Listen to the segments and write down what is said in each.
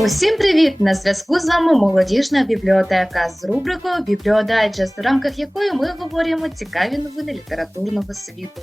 Усім привіт! На зв'язку з вами молодіжна бібліотека з рубрикою Бібліодайджест, в рамках якої ми говоримо цікаві новини літературного світу.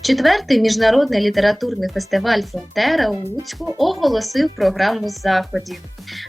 Четвертий міжнародний літературний фестиваль Фронтера у Луцьку оголосив програму заходів.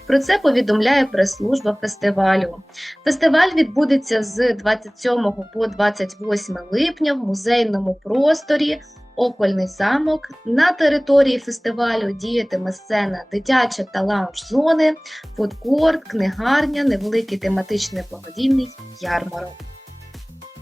Про це повідомляє прес-служба фестивалю. Фестиваль відбудеться з 27 по 28 липня в музейному просторі Окольний замок. На території фестивалю діятиме сцена дитяча та лаунж-зони, фудкорт, книгарня, невеликий тематичний благодійний ярмарок.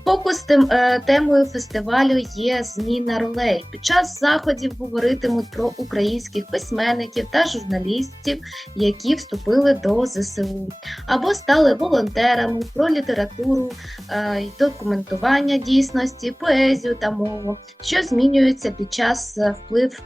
Фокус тем, е, темою фестивалю є зміна ролей. Під час заходів говоритимуть про українських письменників та журналістів, які вступили до ЗСУ, або стали волонтерами про літературу, е, документування дійсності, поезію та мову, що змінюються під час е, вплив.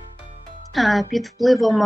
Під впливом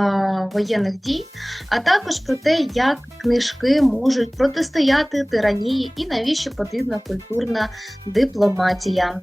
воєнних дій, а також про те, як книжки можуть протистояти тиранії і навіщо потрібна культурна дипломатія.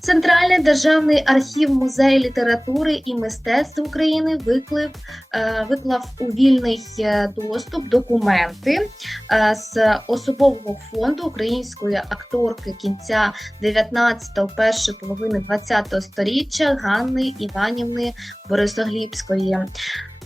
Центральний державний архів музею літератури і мистецтв України виклав, е, виклав у вільний е, доступ документи е, з особового фонду української акторки кінця 19-го, першої половини 20-го сторіччя Ганни Іванівни Борисоглібської.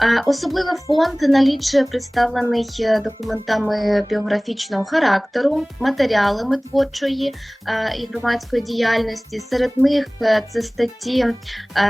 Е, Особливий фонд налічує представлений е, документами біографічного характеру, матеріалами творчої е, і громадської діяльності. Серед них е, це статті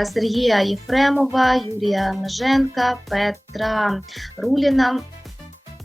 Сергія Єфремова, Юрія Меженка, Петра Руліна.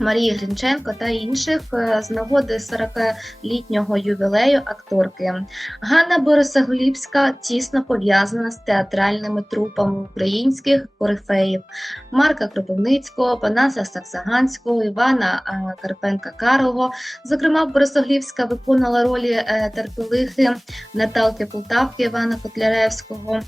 Марії Гринченко та інших е, з нагоди 40-літнього ювілею акторки. Ганна Борисоглібська тісно пов'язана з театральними трупами українських корифеїв Марка Кропивницького, Панаса Саксаганського, Івана е, Карпенка Карого. Зокрема, Борисоглівська виконала ролі е, терпелихи Наталки Полтавки, Івана Котляревського,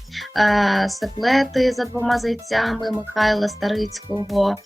Секлети за двома зайцями Михайла Старицького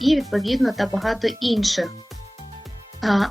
і відповідно та багато інших.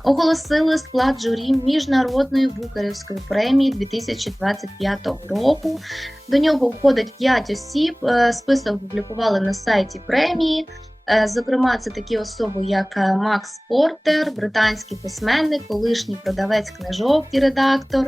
Оголосили склад журі міжнародної букерівської премії 2025 року. До нього входить 5 осіб. е, Список опублікували на сайті премії. Е, Зокрема, це такі особи, як е, Макс Портер, британський письменник, колишній продавець книжок і редактор,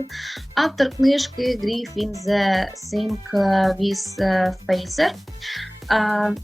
автор книжки Griffin the Think with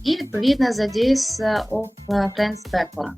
і відповідно The Days of Friends Beckham.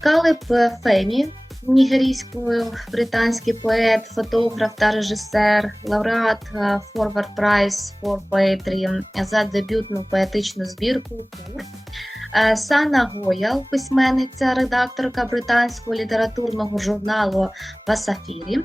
Калеб Фемі, нігерійською британський поет, фотограф та режисер, лауреат е, Forward Prize for Poetry за дебютну поетичну збірку Тур. Е, Сана Гоял, письменниця, редакторка британського літературного журналу Васафірі,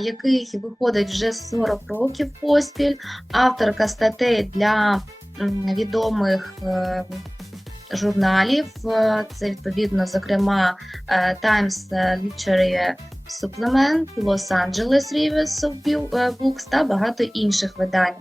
який виходить вже 40 років поспіль, авторка статей для відомих е, журналів. Е, Це відповідно, зокрема, е, Times Literary Supplement, Los Angeles Reviews of Books та багато інших видань.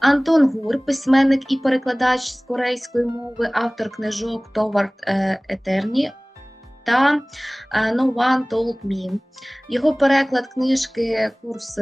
Антон Гур, письменник і перекладач з корейської мови, автор книжок Toward е, Eternity та No One Told Me. Його переклад книжки курс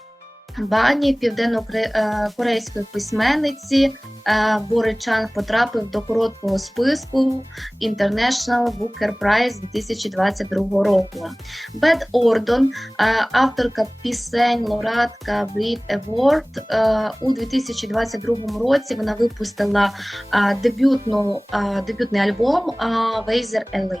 Бані південно-корейської письменниці е, Бори Чанг потрапив до короткого списку International Booker Prize 2022 року. Бет Ордон, е, авторка пісень, лауреатка Brit Award. е, У 2022 році вона випустила е, дебютну, дебютний альбом е, Weiser Elite.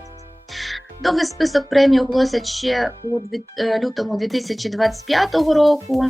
Довгий список премій оголосять ще у е, лютому 2025 року.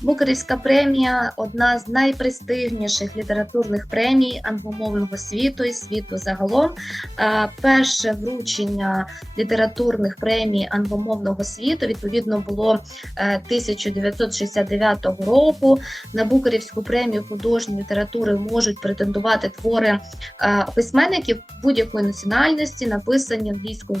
Букерівська премія одна з найпрестижніших літературних премій англомовного світу і світу загалом. Е, Перше вручення літературних премій англомовного світу відповідно було е, 1969 року. На Букерівську премію художньої літератури можуть претендувати твори е, письменників будь-якої національності, написані англійською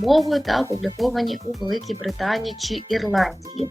мовою та опубліковані у Великій Британії чи Ірландії.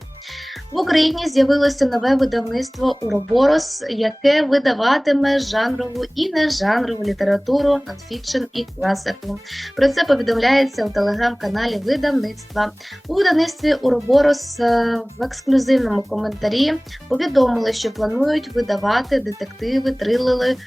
В Україні з'явилося нове видавництво Уроборос, яке видаватиме жанрову і нежанрову літературу, нонфікшн і класику. Про це повідомляється у телеграм-каналі видавництва. У видавництві Уроборос е, в ексклюзивному коментарі повідомили, що планують видавати детективи, трилери, ем,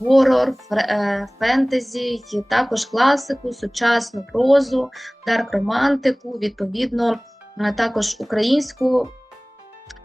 горор, е, фентезі, також класику, сучасну прозу, дарк романтику, відповідно, е, також українську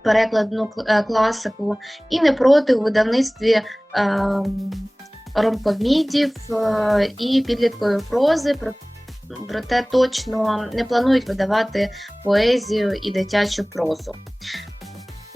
перекладну е, класику, і не проти у видавництві ем, ромкомідів і підліткової прози. Проте точно не планують видавати поезію і дитячу прозу.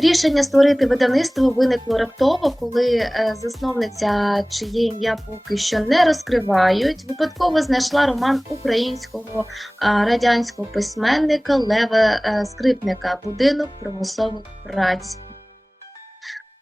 Рішення створити видавництво виникло раптово, коли е, засновниця, чиє ім'я поки що не розкривають, випадково знайшла роман українського радянського письменника Лева е, Скрипника Будинок примусових праць.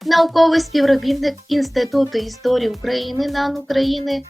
Науковий співробітник Інституту історії України НАН України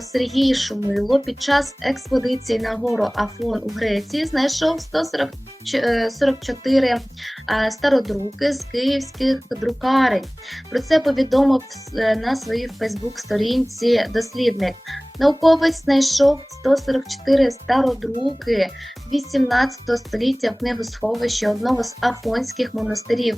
Сергій Шумило під час експедиції на гору Афон у Греції знайшов 144 а, стародруки з київських друкарень. Про це повідомив е, на своїй Фейсбук-сторінці дослідник. Науковець знайшов 144 стародруки 18 століття в книгосховищі одного з афонських монастирів.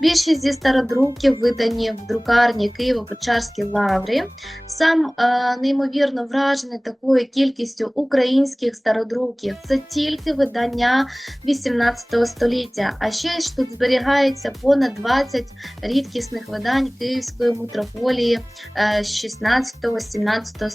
Більшість зі стародруків видані в друкарні Києво-Печерській лаврі. Сам е, неймовірно вражений такою кількістю українських стародруків. Це тільки видання 18 століття. А ще ж тут зберігається понад 20 рідкісних видань Київської митрополії е, 16-17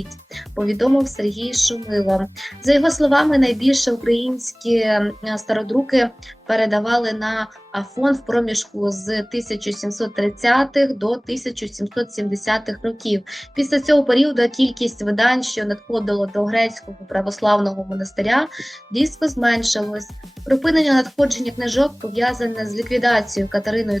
століть, повідомив Сергій Шумило. За його словами, найбільше українські е, стародруки передавали на Афон в проміжку з 1730-х до 1770-х років. Після цього періоду кількість видань, що надходило до грецького православного монастиря, різко зменшилось. Припинення надходження книжок пов'язане з ліквідацією Катериною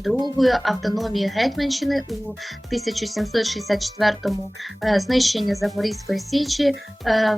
II автономії Гетьманщини у 1764-му, е, знищення Запорізької Січі е,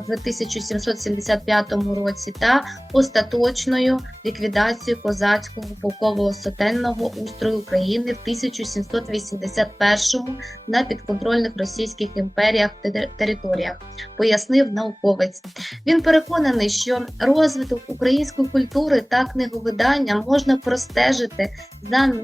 в 1775 році та остаточною ліквідацією козацького полкового сотенного устрою України в 1781 на підконтрольних російських імперіях та територіях, пояснив науковець. Він переконаний, що розвиток української культури та книговидання можна простежити за е,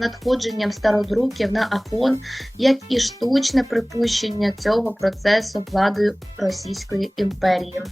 надходженням стародруків на Афон, як і штучне припущення цього процесу владою Російської імперії.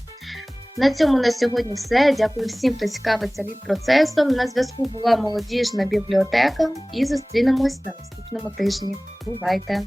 На цьому на сьогодні все. Дякую всім, хто цікавиться від процесом. На зв'язку була молодіжна бібліотека і зустрінемось на наступному тижні. Бувайте!